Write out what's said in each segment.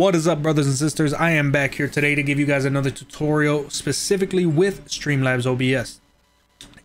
What is up brothers and sisters? I am back here today to give you guys another tutorial specifically with Streamlabs OBS.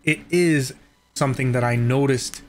It is something that I noticed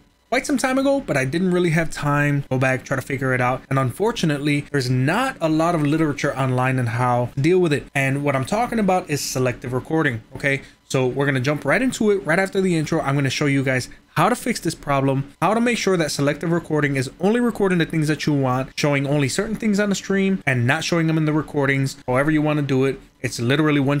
quite some time ago, but I didn't really have time to go back, try to figure it out. And unfortunately, there's not a lot of literature online on how to deal with it. And what I'm talking about is selective recording, okay? So we're gonna jump right into it right after the intro. I'm gonna show you guys how to fix this problem, how to make sure that selective recording is only recording the things that you want, showing only certain things on the stream and not showing them in the recordings, however you want to do it. It's literally one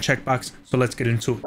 checkbox. So let's get into it.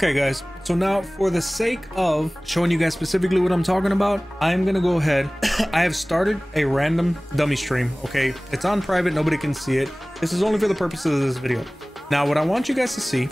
Okay guys, so now for the sake of showing you guys specifically what I'm talking about, I'm gonna go ahead. I have started a random dummy stream, okay? It's on private, nobody can see it. This is only for the purposes of this video. Now what I want you guys to see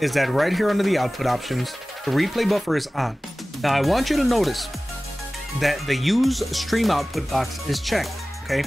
is that right here under the output options, the replay buffer is on. Now I want you to notice that the use stream output box is checked, okay?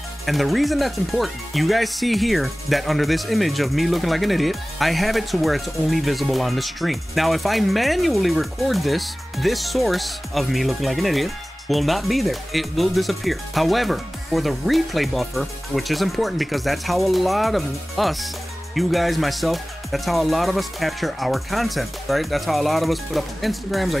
And the reason that's important, you guys see here that under this image of me looking like an idiot, I have it to where it's only visible on the stream. Now, if I manually record this, this source of me looking like an idiot will not be there. It will disappear. However, for the replay buffer, which is important because that's how a lot of us, you guys, myself, that's how a lot of us capture our content, right? That's how a lot of us put up our Instagrams, our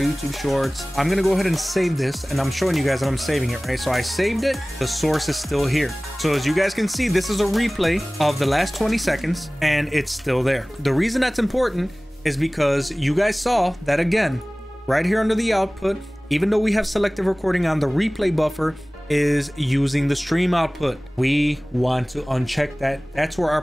YouTube shorts. I'm gonna go ahead and save this and I'm showing you guys that I'm saving it, right? So I saved it, the source is still here. So as you guys can see, this is a replay of the last 20 seconds and it's still there. The reason that's important is because you guys saw that again, right here under the output, even though we have selective recording on the replay buffer, is using the stream output. We want to uncheck that. That's where our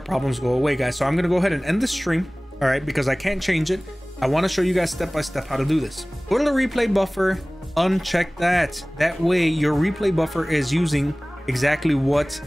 problems go away, guys. So I'm going to go ahead and end the stream, all right, because I can't change it. I want to show you guys step by step how to do this. Go to the replay buffer, uncheck that. That way your replay buffer is using exactly what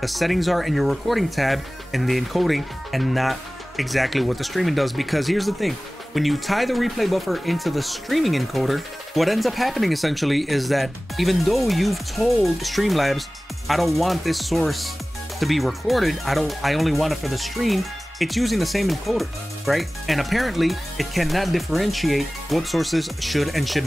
the settings are in your recording tab and the encoding and not exactly what the streaming does. Because here's the thing, when you tie the replay buffer into the streaming encoder, what ends up happening essentially is that even though you've told Streamlabs, I don't want this source to be recorded, I don't I only want it for the stream, it's using the same encoder, right? And apparently it cannot differentiate what sources should and should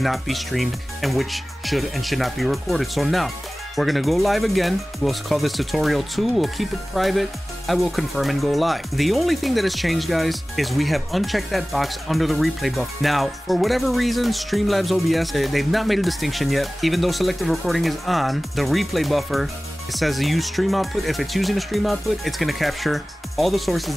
not be streamed and which should and should not be recorded. So now we're gonna go live again. We'll call this tutorial two. We'll keep it private. I will confirm and go live. The only thing that has changed, guys, is we have unchecked that box under the replay buffer. Now, for whatever reason, Streamlabs OBS, they've not made a distinction yet. Even though selective recording is on, the replay buffer, it says use stream output. If it's using a stream output, it's gonna capture all the sources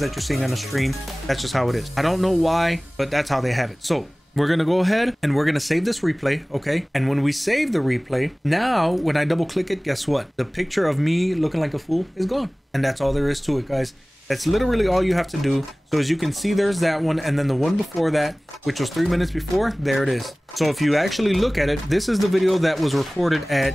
that you're seeing on the stream. That's just how it is. I don't know why, but that's how they have it. So we're going to go ahead and we're going to save this replay, okay? And when we save the replay, now when I double click it, guess what? The picture of me looking like a fool is gone. And that's all there is to it, guys. That's literally all you have to do. So as you can see, there's that one. And then the one before that, which was three minutes before, there it is. So if you actually look at it, this is the video that was recorded at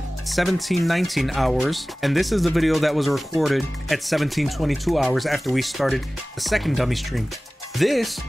1719 hours. And this is the video that was recorded at 1722 hours after we started the second dummy stream. This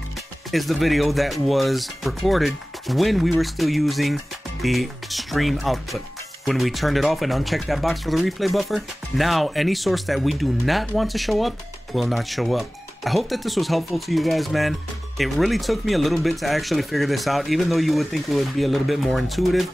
is the video that was recorded when we were still using the stream output. When we turned it off and unchecked that box for the replay buffer, now any source that we do not want to show up will not show up. I hope that this was helpful to you guys, man. It really took me a little bit to actually figure this out, even though you would think it would be a little bit more intuitive,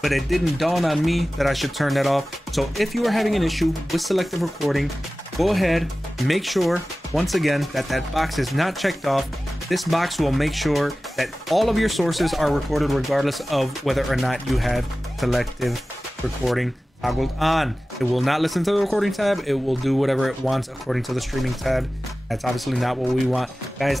but it didn't dawn on me that I should turn that off. So if you are having an issue with selective recording, go ahead, make sure, once again, that that box is not checked off this box will make sure that all of your sources are recorded regardless of whether or not you have selective recording toggled on. It will not listen to the recording tab. It will do whatever it wants according to the streaming tab. That's obviously not what we want. Guys,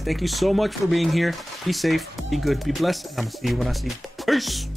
thank you so much for being here. Be safe, be good, be blessed, and I'm gonna see you when I see you. Peace!